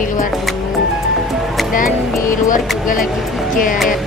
di luar dulu. Dan di luar juga lagi hujan.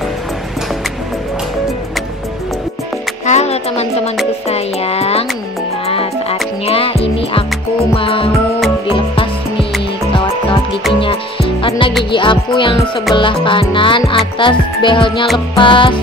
Halo teman-temanku sayang. Nah, saatnya ini aku mau dilepas nih kawat-kawat giginya. Karena gigi aku yang sebelah kanan atas behelnya lepas.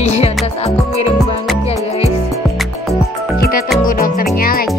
Gigi atas aku miring banget ya guys. Kita tunggu dokternya lagi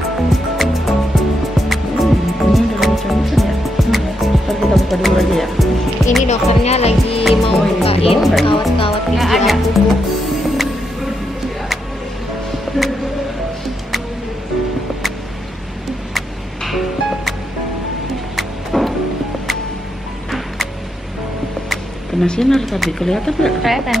Tapi kelihatan nggak? kelihatan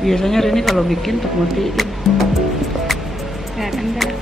Biasanya Rini kalau bikin tak matiin. kelihatan kan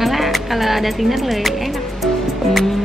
malah kalau ada sinar lebih enak Hmm.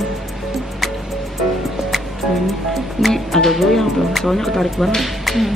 Ini, ini agak goyang tuh, soalnya ketarik banget. hmm.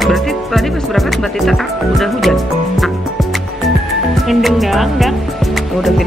Berarti tadi pas berangkat Mbak Tita ah, udah hujan?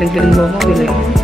Oh, udah feeling-feeling bawa mobil ya?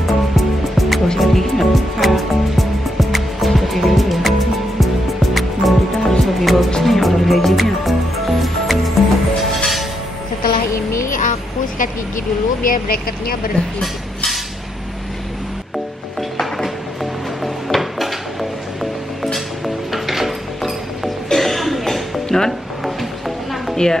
Iya.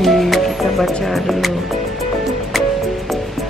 Nih, kita baca dulu.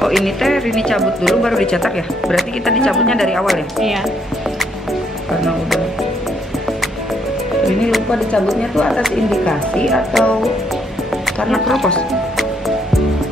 Oh, ini teh ini cabut dulu baru dicetak ya? Berarti kita dicabutnya dari awal ya? iya Karena udah ini lupa dicabutnya tuh atas indikasi atau karena kropos?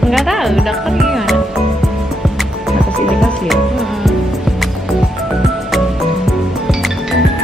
nggak tahu dokter gimana Atas indikasi ya? hmm.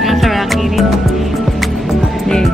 yang sebelah kiri Nih,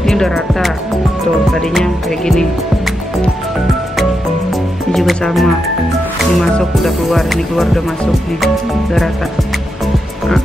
ini udah rata. Tuh, tadinya kayak gini. Ini juga sama. Ini masuk udah keluar, ini keluar udah masuk nih. Udah rata. Nah.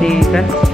Nih kan?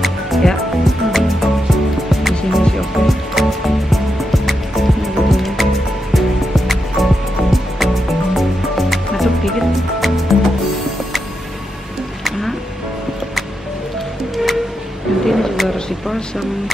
Nih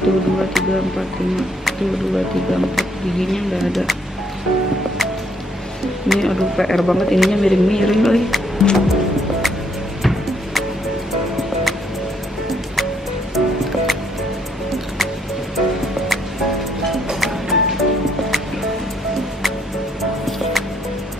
tuh dua tiga empat lima. Tuh dua tiga empat. Giginya nggak ada. Ini aduh PR banget. Ininya miring-miring lagi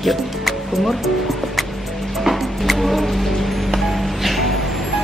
yuk umur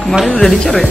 Kemarin udah dicor ya?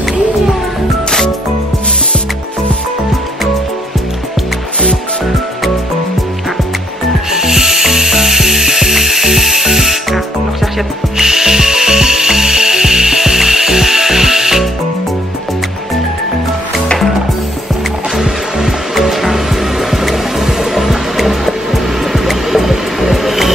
Sakit.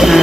Nah,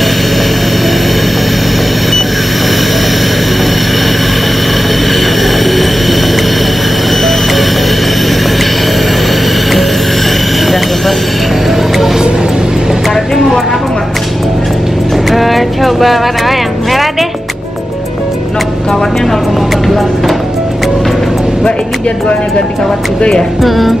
juga ya. Hmm.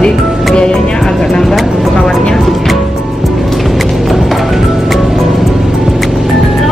Jadi biayanya agak nambah untuk kawatnya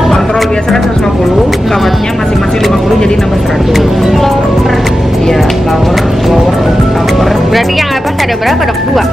Kontrol biasa kan 150 Kawatnya masing-masing 50 jadi nambah 100 Iya, lower, lower, upper. Berarti yang lepas ada berapa dok? Dua.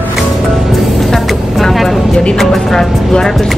Satu nambah, satu. jadi nambah 100, 200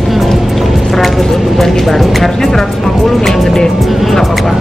100 untuk ganti baru. Harusnya 150 nih yang gede. Nggak apa-apa.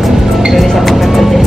Jadi samakan aja.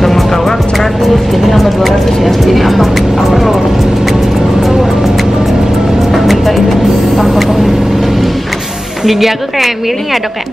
Sama kawat 100 jadi nambah 200 ya. Ini apa? Apa? Lower minta itu tang potongnya Gigi aku kayak miring ya dok ya.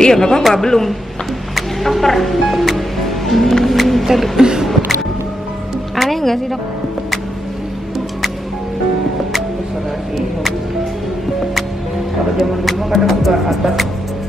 iya nggak apa-apa belum. Aneh nggak sih dok? kalau zaman dulu kadang suka atas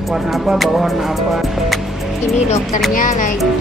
warna apa bawah warna apa. Ini dokternya lagi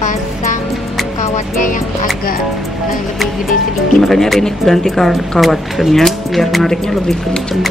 pasang kawatnya yang agak eh, lebih gede sedikit. makanya ini ganti ka- kawatnya biar nariknya lebih kenceng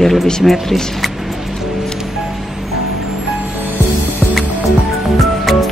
biar lebih simetris.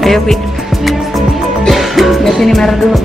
Ayo Pi. Lihat ini merah dulu.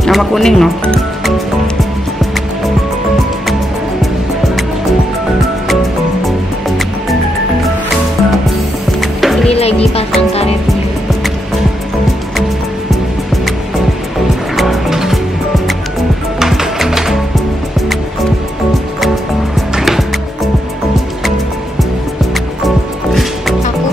Sama kuning no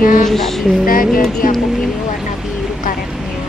nggak bisa, jadi aku pilih warna biru karetnya.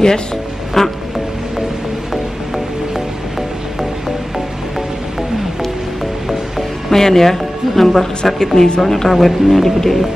yes ah lumayan ya nambah sakit nih soalnya kawetnya digedein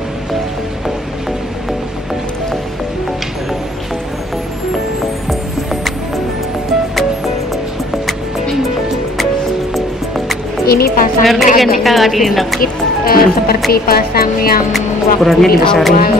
Ini pasangnya Ngerti kan agak Dok? sedikit, eh, seperti pasang yang waktu Ukurannya di dibesarin. awal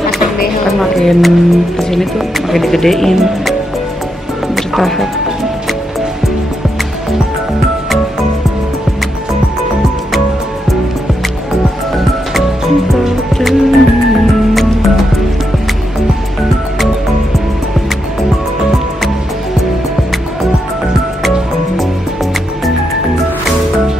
pasang behel. kan makin ke sini tuh makin digedein bertahap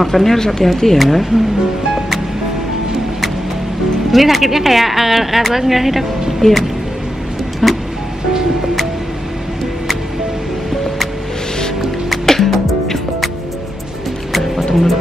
makannya harus hati-hati ya Ini sakitnya kayak eh, apa enggak sih dok? iya Hah? potong dulu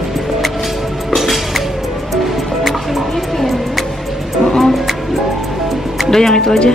Oh, oh. udah yang itu aja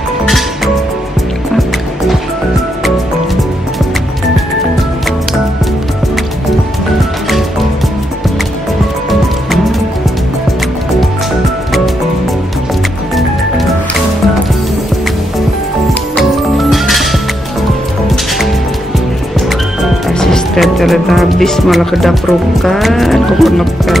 ternyata habis malah kedaprukan kok ngepel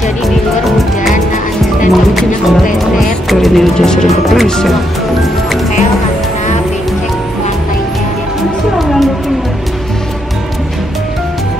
Jadi di luar hujan, nah mau jadinya kepleset, kali ini aja sering kepleset.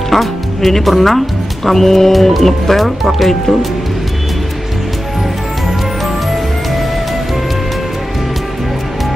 Ah ini pernah kamu ngepel pakai itu.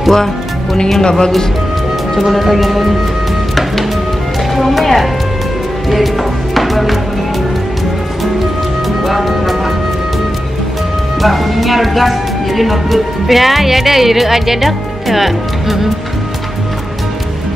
Wah kuningnya nggak bagus. Coba lihat lagi yang ya? Iya, kuningnya. sama mbak kuningnya regas jadi not good Ya, ya udah biru aja dok. Coba.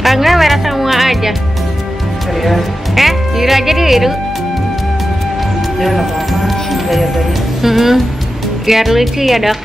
Enggak merah semua aja. Serius. Eh, biru aja deh biru. Ya nggak apa-apa. Gaya-gaya. Hmm. Biar lucu ya dok.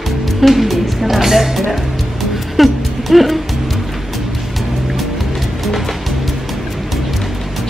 Ada, ada.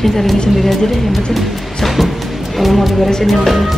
Cinta ini sendiri aja deh yang penting. Satu. Kalau mau diberesin yang lain.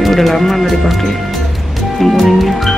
Ya udah lama nggak dipakai yang kuningnya.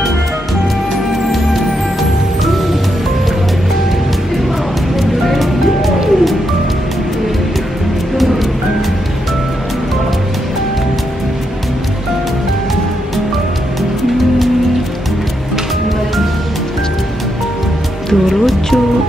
Lucu.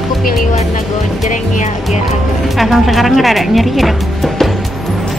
Aku pilih warna gonjreng ya biar agak Pasang sekarang rada nyeri ya dok.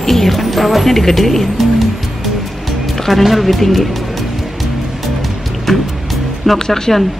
Iya kan perawatnya digedein. Tekanannya lebih tinggi. Hmm. No suction.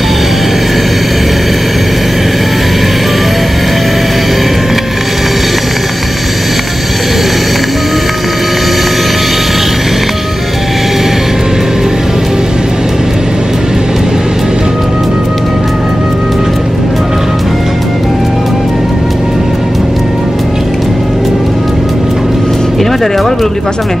Dari awal belum dipasang ya?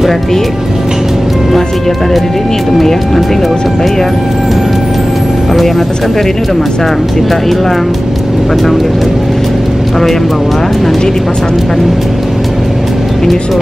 Berarti masih jatah dari ini itu mah ya. Nanti nggak usah bayar. Kalau yang atas kan dari ini udah masang, sita hilang, bukan tanggung jawab saya. Kalau yang bawah nanti dipasangkan menyusul.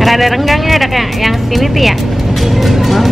Rada renggang ya dok yang, yang sini tuh ya. Hah?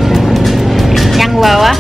Yang bawah.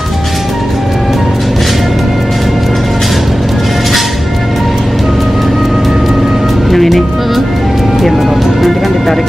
Yang ini, Hmm. Ya apa-apa. Nanti kan ditarik.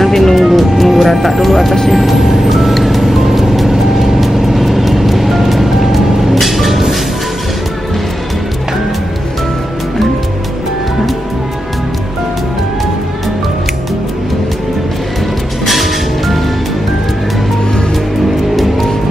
Nanti nunggu nunggu rata dulu atasnya.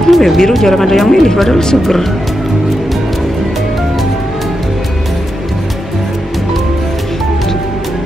Hmm, ya, biru jarang ada yang milih padahal seger.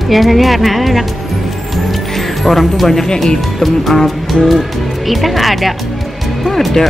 Biasanya warna apa dok? Orang tuh banyaknya hitam, abu, Itu nggak ada. ada.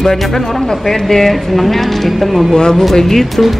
Banyak kan orang nggak pede, senangnya hitam abu-abu kayak gitu.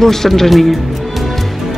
Bosen reninya.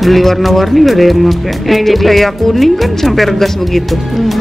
Beli warna-warni gak ada yang pakai. Eh, Itu jadi- kayak kuning kan sampai regas begitu. Hmm.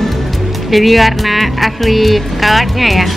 Jadi warna asli kawatnya ya.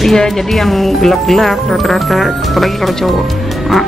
Iya, jadi yang gelap-gelap rata-rata, apalagi kalau cowok. Ah.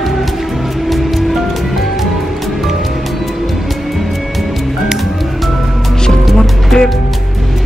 Semua clear.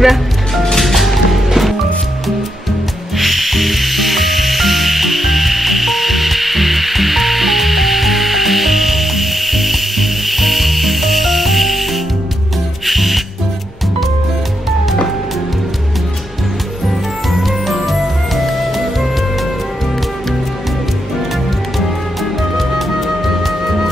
Udah.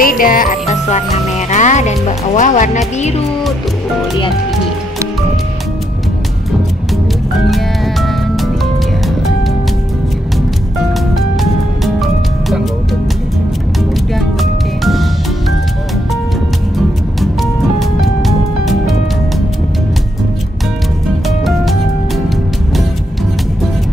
Atas bawah beda atas warna merah dan bawah warna biru. Tuh lihat